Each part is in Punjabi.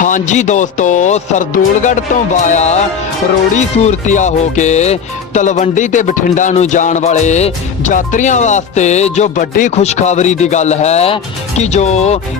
ਹਾਂਜੀ ਦੋਸਤੋ, ਸਰਦੂਲਗੜ੍ਹ ਤੋਂ ਵਾਇਆ ਰੋੜੀ ਸੂਰਤੀਆ ਹੋ ਕੇ ਤਲਵੰਡੀ ਤੇ ਬਠਿੰਡਾ ਨੂੰ ਜਾਣ ਵਾਲੇ ਯਾਤਰੀਆਂ ਵਾਸਤੇ ਜੋ ਵੱਡੀ ਖੁਸ਼ਖਬਰੀ ਦੀ ਗੱਲ ਹੈ ਕਿ ਜੋ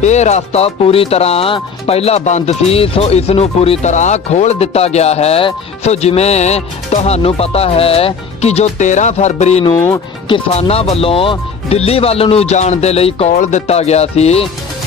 ਇਹ ਰਸਤਾ ਪੂਰੀ ਤਰ੍ਹਾਂ ਪਹਿਲਾਂ ਬੰਦ ਸੀ, ਸੋ ਇਸ ਨੂੰ ਪੂਰੀ ਤਰ੍ਹਾਂ ਖੋਲ ਦਿੱਤਾ ਗਿਆ ਹੈ। ਸੋ ਜਿਵੇਂ ਤੁਹਾਨੂੰ ਪਤਾ ਹੈ ਕਿ ਜੋ 13 ਫਰਵਰੀ ਨੂੰ ਕਿਸਾਨਾਂ ਵੱਲੋਂ ਦਿੱਲੀ ਵੱਲ ਨੂੰ ਜਾਣ ਦੇ ਲਈ ਕਾਲ ਦਿੱਤਾ ਗਿਆ ਸੀ,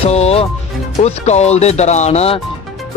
ਸੋ ਉਸ ਕਾਲ ਦੇ ਦੌਰਾਨ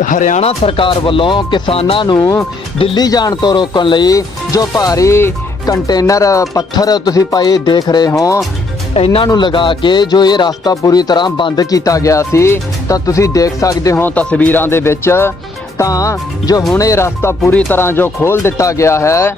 ਹਰਿਆਣਾ ਸਰਕਾਰ ਵੱਲੋਂ ਕਿਸਾਨਾਂ ਨੂੰ ਦਿੱਲੀ ਜਾਣ ਤੋਂ ਰੋਕਣ ਲਈ ਜੋ ਭਾਰੀ ਕੰਟੇਨਰ ਪੱਥਰ ਤੁਸੀਂ ਪਾਏ ਦੇਖ ਰਹੇ ਹੋ, ਇਹਨਾਂ ਨੂੰ ਲਗਾ ਕੇ ਜੋ ਇਹ ਰਸਤਾ ਪੂਰੀ ਤਰ੍ਹਾਂ ਬੰਦ ਕੀਤਾ ਗਿਆ ਸੀ, ਤਾਂ ਤੁਸੀਂ ਦੇਖ ਸਕਦੇ ਹੋ ਤਸਵੀਰਾਂ ਦੇ ਵਿੱਚ, ਤਾਂ ਜੋ ਹੁਣ ਇਹ ਰਸਤਾ ਪੂਰੀ ਤਰ੍ਹਾਂ ਜੋ ਖੋਲ ਦਿੱਤਾ ਗਿਆ ਹੈ,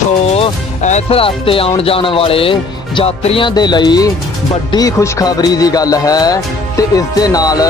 ਸੋ ਇਸ ਰਸਤੇ ਆਉਣ ਜਾਣ ਵਾਲੇ ਯਾਤਰੀਆਂ ਦੇ ਲਈ ਵੱਡੀ ਖੁਸ਼ਖਬਰੀ ਦੀ ਗੱਲ ਹੈ ਤੇ ਇਸ ਦੇ ਨਾਲ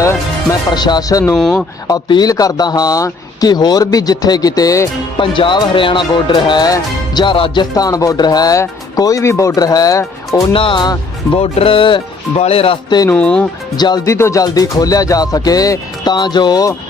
ਮੈਂ ਪ੍ਰਸ਼ਾਸਨ ਨੂੰ ਅਪੀਲ ਕਰਦਾ ਹਾਂ ਕਿ ਹੋਰ ਵੀ ਜਿੱਥੇ ਕਿਤੇ ਪੰਜਾਬ ਹਰਿਆਣਾ ਬਾਰਡਰ ਹੈ ਜਾਂ ਰਾਜਸਥਾਨ ਬਾਰਡਰ ਹੈ, ਕੋਈ ਵੀ ਬਾਰਡਰ ਹੈ, ਉਹਨਾਂ ਬਾਰਡਰ ਵਾਲੇ ਰਸਤੇ ਨੂੰ ਜਲਦੀ ਤੋਂ ਜਲਦੀ ਖੋਲ੍ਹਿਆ ਜਾ ਸਕੇ ਤਾਂ ਜੋ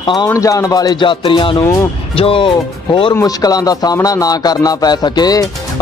ਆਉਣ ਜਾਣ ਵਾਲੇ ਯਾਤਰੀਆਂ ਨੂੰ ਜੋ ਹੋਰ ਮੁਸ਼ਕਲਾਂ ਦਾ ਸਾਹਮਣਾ ਨਾ ਕਰਨਾ ਪੈ ਸਕੇ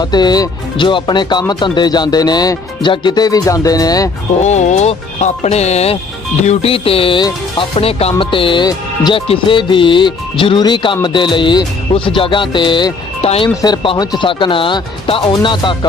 ਅਤੇ ਜੋ ਆਪਣੇ ਕੰਮ ਧੰਦੇ ਜਾਂਦੇ ਨੇ ਜਾਂ ਕਿਤੇ ਵੀ ਜਾਂਦੇ ਨੇ, ਉਹ ਆਪਣੇ ਡਿਊਟੀ ਤੇ, ਆਪਣੇ ਕੰਮ ਤੇ ਜਾਂ ਕਿਸੇ ਵੀ ਜ਼ਰੂਰੀ ਕੰਮ ਦੇ ਲਈ ਉਸ ਜਗ੍ਹਾ ਤੇ ਟਾਈਮ ਸਿਰ ਪਹੁੰਚ ਸਕਣ, ਤਾਂ ਉਹਨਾਂ ਤੱਕ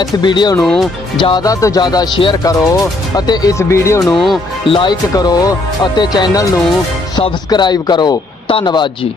ਇਸ ਵੀਡੀਓ ਨੂੰ ਜ਼ਿਆਦਾ ਤੋਂ ਜ਼ਿਆਦਾ ਸ਼ੇਅਰ ਕਰੋ ਅਤੇ ਇਸ ਵੀਡੀਓ ਨੂੰ ਲਾਈਕ ਕਰੋ ਅਤੇ ਚੈਨਲ ਨੂੰ ਸਬਸਕ੍ਰਾਈਬ ਕਰੋ। ਧੰਨਵਾਦ ਜੀ।